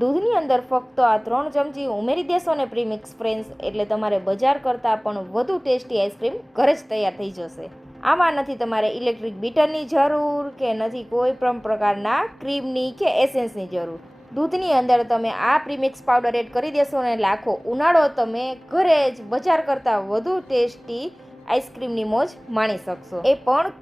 દૂધની અંદર ફક્ત આ ત્રણ ચમચી ઉમેરી દેશો ને પ્રીમિક્સ ફ્રેન્ડ્સ, એટલે તમારે બજાર કરતાં પણ વધુ ટેસ્ટી આઈસ્ક્રીમ ઘરે જ તૈયાર થઈ જશે. આમાં નથી તમારે ઇલેક્ટ્રિક બીટરની જરૂર કે નથી કોઈ પણ પ્રકારના ક્રીમની કે એસેન્સની જરૂર. દૂધની અંદર તમે આ પ્રીમિક્સ પાવડર એડ કરી દેશો ને લાખો ઉનાળો તમે ઘરે જ બજાર કરતાં વધુ ટેસ્ટી આઈસ્ક્રીમની મોજ માણી શકશો. એ પણ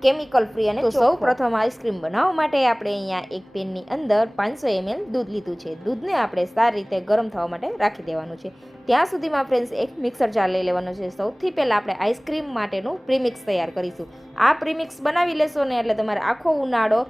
કેમિકલ ફ્રી અને સૌ પ્રથમ આઈસ્ક્રીમ બનાવવા માટે આપણે અહીંયા એક પેનની અંદર પાંચસો એમએલ દૂધ લીધું છે. દૂધને આપણે સારી રીતે ગરમ થવા માટે રાખી દેવાનું છે. ત્યાં સુધીમાં ફ્રેન્ડ્સ એક મિક્સર જાર લઈ લેવાનો છે. સૌથી પહેલાં આપણે આઈસ્ક્રીમ માટેનું પ્રીમિક્સ તૈયાર કરીશું. આ પ્રીમિક્સ બનાવી લેશો ને એટલે તમારે આખો ઉનાળો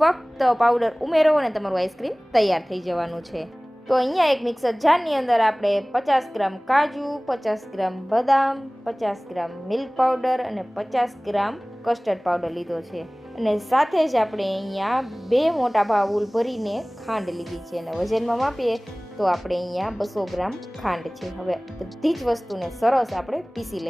ફક્ત પાવડર ઉમેરો અને તમારું આઈસ્ક્રીમ તૈયાર થઈ જવાનું છે. તો અહીંયા એક મિક્સર જારની અંદર આપણે પચાસ ગ્રામ કાજુ, પચાસ ગ્રામ બદામ, પચાસ ગ્રામ મિલ્ક પાવડર અને પચાસ ગ્રામ કસ્ટર્ડ પાવડર લીધો છે. અને સાથે જ આપણે અહીંયા બે મોટા બાઉલ ભરીને ખાંડ લીધી છે અને વજનમાં માપીએ તો આપણે અહીંયા બસો ગ્રામ ખાંડ છે. હવે બધી જ વસ્તુને સરસ આપણે પીસી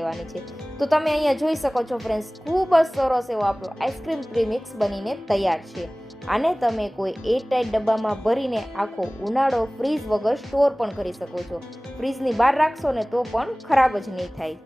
લેવાની છે. તો તમે અહીંયા જોઈ શકો છો ફ્રેન્ડ્સ, ખૂબ જ સરસ એવો આપણો આઈસ્ક્રીમ પ્રીમિક્સ બનીને તૈયાર છે. આને તમે કોઈ એરટાઈટ ડબ્બામાં ભરીને આખો ઉનાળો ફ્રીઝ વગર સ્ટોર પણ કરી શકો છો. ફ્રીઝની બહાર રાખશો ને તો પણ ખરાબ જ નહીં થાય.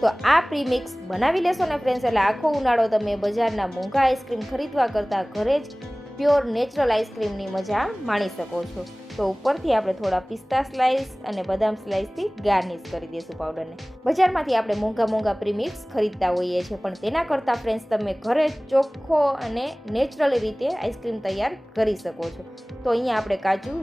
તો આ પ્રીમિક્સ બનાવી લેશો ને ફ્રેન્ડ્સ એટલે આખો ઉનાળો તમે બજારના મોંઘા આઈસ્ક્રીમ ખરીદવા કરતાં ઘરે જ પ્યોર નેચરલ આઈસ્ક્રીમની મજા માણી શકો છો. તો ઉપરથી આપણે થોડા પિસ્તા સ્લાઇસ અને બદામ સ્લાઇસથી ગાર્નિશ કરી દઈશું પાવડરને. બજારમાંથી આપણે મોંઘા મોંઘા પ્રીમિક્સ ખરીદતા હોઈએ છીએ, પણ તેના કરતાં ફ્રેન્ડ્સ તમે ઘરે ચોખ્ખો અને નેચરલ રીતે આઈસ્ક્રીમ તૈયાર કરી શકો છો. તો અહીંયા આપણે કાજુ,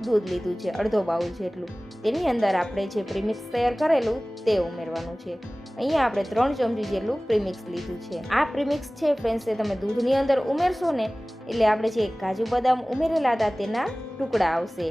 દૂધ લીધું છે, અડધો બાઉલ જેટલું. તેની અંદર આપણે જે પ્રીમિક્સ તૈયાર કરેલું તે ઉમેરવાનું છે. અહીંયા આપણે ત્રણ ચમચી જેટલું પ્રીમિક્સ લીધું છે. આ પ્રીમિક્સ છે ફ્રેન્ડ્સ તમે દૂધની અંદર ઉમેરશો ને, એટલે આપણે જે કાજુ બદામ ઉમેરેલા હતા તેના ટુકડા આવશે.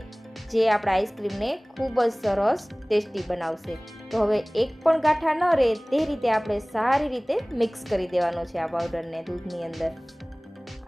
જે આપણા આઈસ્ક્રીમને ખૂબ જ સરસ ટેસ્ટી બનાવશે. તો હવે એક પણ ગાંઠા ન રહે તે રીતે આપણે સારી રીતે મિક્સ કરી દેવાનો છે આ પાવડરને દૂધની અંદર.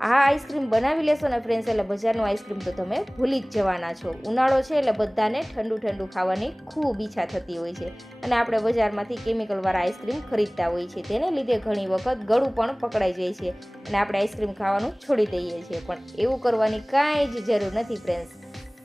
આ આઈસ્ક્રીમ બનાવી લેશો ને ફ્રેન્ડ્સ એટલે બજારનું આઈસ્ક્રીમ તો તમે ભૂલી જ જવાના છો. ઉનાળો છે એટલે બધાને ઠંડુ ઠંડુ ખાવાની ખૂબ ઈચ્છા થતી હોય છે. અને આપણે બજારમાંથી કેમિકલવાળા આઈસ્ક્રીમ ખરીદતા હોઈએ છીએ. તેને લીધે ઘણી વખત ગળું પણ પકડાઈ જાય છે. અને આપણે આઈસ્ક્રીમ ખાવાનું છોડી દઈએ છીએ. પણ એવું કરવાની કાંઈ જ જરૂર નથી ફ્રેન્ડ્સ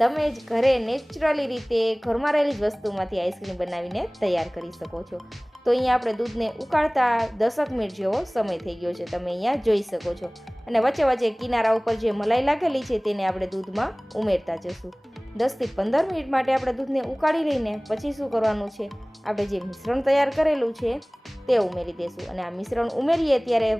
તમે જ ઘરે નેચરલી રીતે ઘરમાં રહેલી જ વસ્તુમાંથી આઈસ્ક્રીમ બનાવીને તૈયાર કરી શકો છો. તો અહીંયા આપણે દૂધને ઉકાળતા દસક મિનિટ જેવો સમય થઈ ગયો છે, તમે અહીંયા જોઈ શકો છો. અને વચ્ચે વચ્ચે કિનારા ઉપર જે મલાઈ લાગેલી છે, તેને આપણે દૂધમાં ઉમેરતા જશું. દસથી પંદર મિનિટ માટે આપણે દૂધને ઉકાળી લઈને પછી શું કરવાનું છે, આપણે જે મિશ્રણ તૈયાર કરેલું છે, તે ઉમેરી દઈશું અને આ મિશ્રણ ઉમેરીએ ત્યારે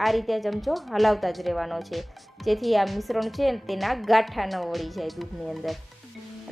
આ રીતે ચમચો હલાવતા જ રહેવાનો છે. જેથી આ મિશ્રણ છે તેના ગાંઠા ન વળી જાય દૂધની અંદર.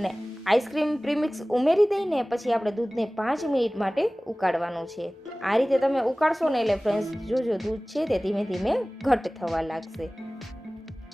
અને આઈસ્ક્રીમ પ્રીમિક્સ ઉમેરી દઈને પછી આપણે દૂધને પાંચ મિનિટ માટે ઉકાળવાનું છે. આ રીતે તમે ઉકાળશો ને એટલે ફ્રેન્ડ્સ જોજો દૂધ છે તે ધીમે ધીમે ઘટ થવા લાગશે.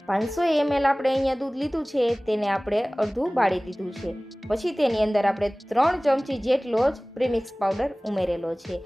પાંચસો એમએલ આપણે અહીંયા દૂધ લીધું છે, તેને આપણે અડધું બાળી દીધું છે. પછી તેની અંદર આપણે ત્રણ ચમચી જેટલો જ પ્રીમિક્સ પાવડર ઉમેરેલો છે.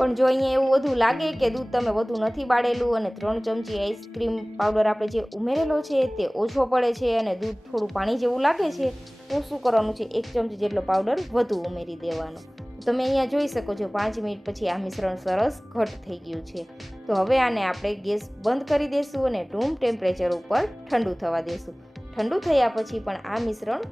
પણ જો અહીંયા એવું વધુ લાગે કે દૂધ તમે વધુ નથી બાળેલું અને ત્રણ ચમચી આઈસ્ક્રીમ પાવડર આપણે જે ઉમેરેલો છે તે ઓછો પડે છે અને દૂધ થોડું પાણી જેવું લાગે છે તો શું કરવાનું છે? એક ચમચી જેટલો પાવડર વધુ ઉમેરી દેવાનો. તમે અહીંયા જોઈ શકો છો, પાંચ મિનિટ પછી આ મિશ્રણ સરસ ઘટ થઈ ગયું છે. તો હવે આને આપણે ગેસ બંધ કરી દઈશું અને રૂમ ટેમ્પરેચર ઉપર ઠંડુ થવા દઈશું ઠંડુ થયા પછી પણ આ મિશ્રણ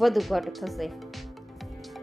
વધુ ઘટ થશે.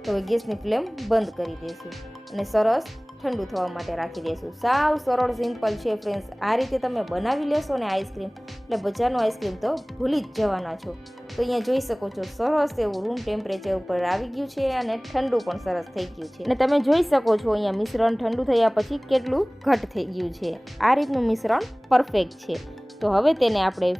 તો ગેસની ફ્લેમ બંધ કરી દેશું. અને સરસ ઠંડુ થવા માટે રાખી દઈશું સાવ સરળ, સિમ્પલ છે ફ્રેન્ડ્સ આ રીતે તમે બનાવી લેશો ને આઈસ્ક્રીમ, એટલે બજારનું આઈસ્ક્રીમ તો ભૂલી જ જવાના છો. તો અહીંયા જોઈ શકો છો, સરસ એવું રૂમ ટેમ્પરેચર ઉપર આવી ગયું છે અને ઠંડુ પણ સરસ થઈ ગયું છે. અને તમે જોઈ શકો છો અહીંયા મિશ્રણ ઠંડુ થયા પછી કેટલું ઘટ થઈ ગયું છે. આ રીતનું મિશ્રણ પરફેક્ટ છે. તો હવે તેને આપણે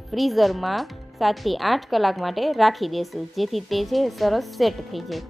ફ્રીઝરમાં સાતથી આઠ કલાક માટે રાખી દઈશું જેથી તે છે સરસ સેટ થઈ જાય.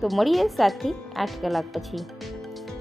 તો મળીએ સાતથી આઠ કલાક પછી.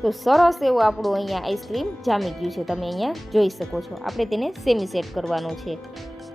તો સરસ એવું આપણું અહીંયા આઈસ્ક્રીમ જામી ગયું છે. તમે અહીંયા જોઈ શકો છો. આપણે તેને સેમી સેટ કરવાનું છે.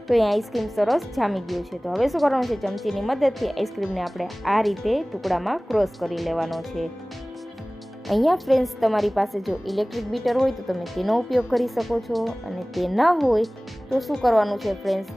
તો અહીંયા આઈસ્ક્રીમ સરસ જામી ગયું છે. તો હવે શું કરવાનું છે? ચમચીની મદદથી આઈસ્ક્રીમને આપણે આ રીતે ટુકડામાં ક્રોસ કરી લેવાનો છે. અહીંયા ફ્રેન્ડ્સ તમારી પાસે જો ઇલેક્ટ્રિક બીટર હોય તો તમે તેનો ઉપયોગ કરી શકો છો. અને તે ન હોય તો શું કરવાનું છે ફ્રેન્ડ્સ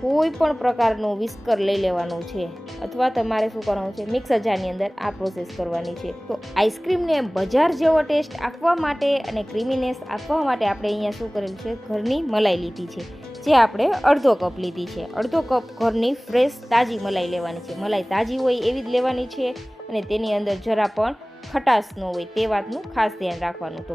કોઈ પણ પ્રકારનું વિસ્કર લઈ લેવાનું છે. અથવા તમારે શું કરવાનું છે? મિક્સર જારની અંદર આ પ્રોસેસ કરવાની છે. તો આઈસ્ક્રીમને બજાર જેવો ટેસ્ટ આપવા માટે અને ક્રીમીનેસ આપવા માટે આપણે અહીંયા શું કરેલું છે? ઘરની મલાઈ લીધી છે. જે આપણે અડધો કપ લીધી છે. અડધો કપ ઘરની ફ્રેશ તાજી મલાઈ લેવાની છે. મલાઈ તાજી હોય એવી જ લેવાની છે અને તેની અંદર જરા પણ ખટાશ ન હોય તે વાતનું ખાસ ધ્યાન રાખવાનું. તો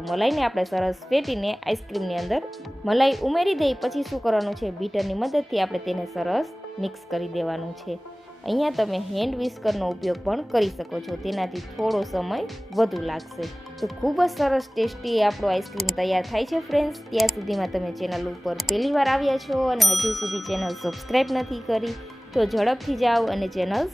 મલાઈને આપણે સરસ ફેટીને આઈસ્ક્રીમની અંદર મલાઈ ઉમેરી દઈ. પછી શું કરવાનું છે? બીટરની મદદથી આપણે તેને સરસ મિક્સ કરી દેવાનું છે. અહીંયા તમે હેન્ડ વિસ્કરનો ઉપયોગ પણ કરી શકો છો. તેનાથી થોડો સમય વધુ લાગશે. તો ખૂબ જ સરસ ટેસ્ટી આપણો આઈસ્ક્રીમ તૈયાર થાય છે ફ્રેન્ડ્સ ત્યાં સુધીમાં તમે ચેનલ ઉપર પહેલી વાર આવ્યા છો અને હજુ સુધી ચેનલ સબસ્ક્રાઈબ નથી કરી, તો ઝડપથી જાઓ અને ચેનલ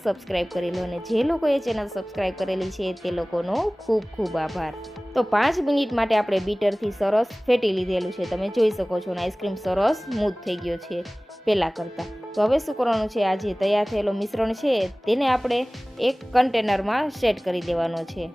સબસ્ક્રાઈબ કરી લો. અને જે લોકોએ ચેનલ સબસ્ક્રાઈબ કરેલી છે તે લોકોનો ખૂબ ખૂબ આભાર. તો પાંચ મિનિટ માટે આપણે બીટરથી સરસ ફેટી લીધેલું છે. તમે જોઈ શકો છો અને આઈસ્ક્રીમ સરસ સ્મૂથ થઈ ગયો છે. પહેલાં કરતાં. તો હવે શું કરવાનું છે? આ જે તૈયાર થયેલો મિશ્રણ છે, તેને આપણે એક કન્ટેનરમાં સેટ કરી દેવાનો છે.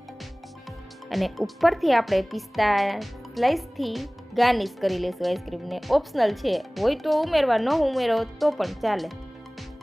અને ઉપરથી આપણે પિસ્તા સ્લાઇસથી ગાર્નિશ કરી લેશું આઈસ્ક્રીમને ઓપ્શનલ છે, હોય તો ઉમેરવા, ન ઉમેરો તો પણ ચાલે.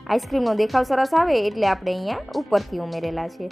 આઈસ્ક્રીમનો દેખાવ સરસ આવે એટલે આપણે અહીંયા ઉપરથી ઉમેરેલા છે.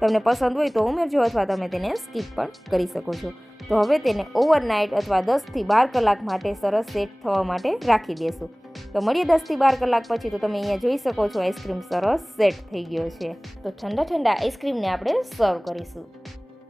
તમને પસંદ હોય તો ઉમેરજો અથવા તમે તેને સ્કીપ પણ કરી શકો છો. તો હવે તેને ઓવરનાઇટ અથવા દસથી બાર કલાક માટે સરસ સેટ થવા માટે રાખી દેશું. તો મળીએ દસથી બાર કલાક પછી તો તમે અહીંયા જોઈ શકો છો આઈસ્ક્રીમ સરસ સેટ થઈ ગયો છે. તો ઠંડા ઠંડા આઈસ્ક્રીમને આપણે સર્વ કરીશું.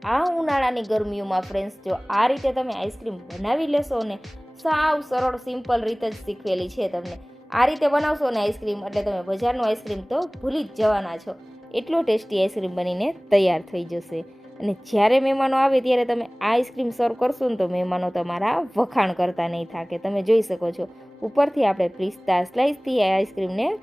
આ ઉનાળાની ગરમીઓમાં ફ્રેન્ડ્સ જો આ રીતે તમે આઈસ્ક્રીમ બનાવી લેશો ને, સાવ સરળ સિમ્પલ રીતે જ શીખવેલી છે તમને. આ રીતે બનાવશો ને આઈસ્ક્રીમ, એટલે તમે બજારનું આઈસ્ક્રીમ તો ભૂલી જ જવાના છો. એટલો ટેસ્ટી આઈસ્ક્રીમ બનીને તૈયાર થઈ જશે. અને જ્યારે મહેમાનો આવે ત્યારે તમે આઈસ્ક્રીમ સર્વ કરશો ને તો મહેમાનો તમારા વખાણ કરતા નહીં થાકે. તમે જોઈ શકો છો ઉપરથી આપણે પિસ્તા સ્લાઇસથી આઈસ્ક્રીમને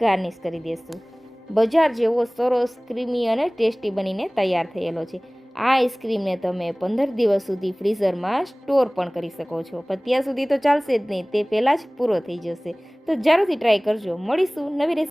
ગાર્નિશ કરી દઈશું. બજાર જેવો સરસ, ક્રીમી અને ટેસ્ટી બનીને તૈયાર થયેલો છે. આ આઈસ્ક્રીમને તમે પંદર દિવસ સુધી ફ્રીઝરમાં સ્ટોર પણ કરી શકો છો. પણ ત્યાં સુધી તો ચાલશે જ નહીં, તે પહેલાં જ પૂરો થઈ જશે. તો જરૂરથી ટ્રાય કરજો. મળીશું નવી રેસીપી